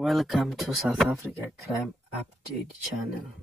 Welcome to South Africa Crime Update channel.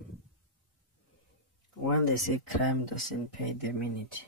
When they say crime doesn't pay the minute,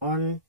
on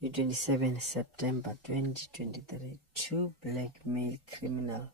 the 27th September 2023, two black male criminal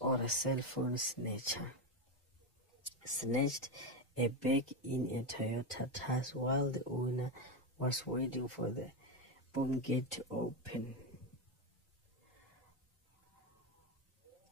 or a cell phone snatcher snatched a bag in a Toyota Tazz while the owner was waiting for the boom gate to open.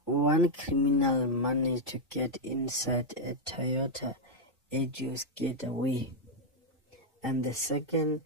One criminal managed to get inside a Toyota Aegeus getaway, and the second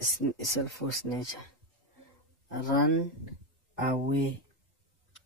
cell phone snatcher ran away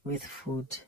with food,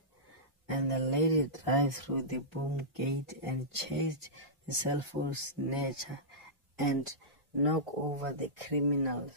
and the lady drive through the boom gate and chased the cell phone snatcher and knock over the criminals.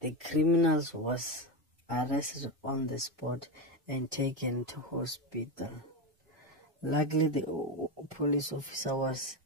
The criminals was arrested on the spot and taken to hospital. Luckily, the police officer was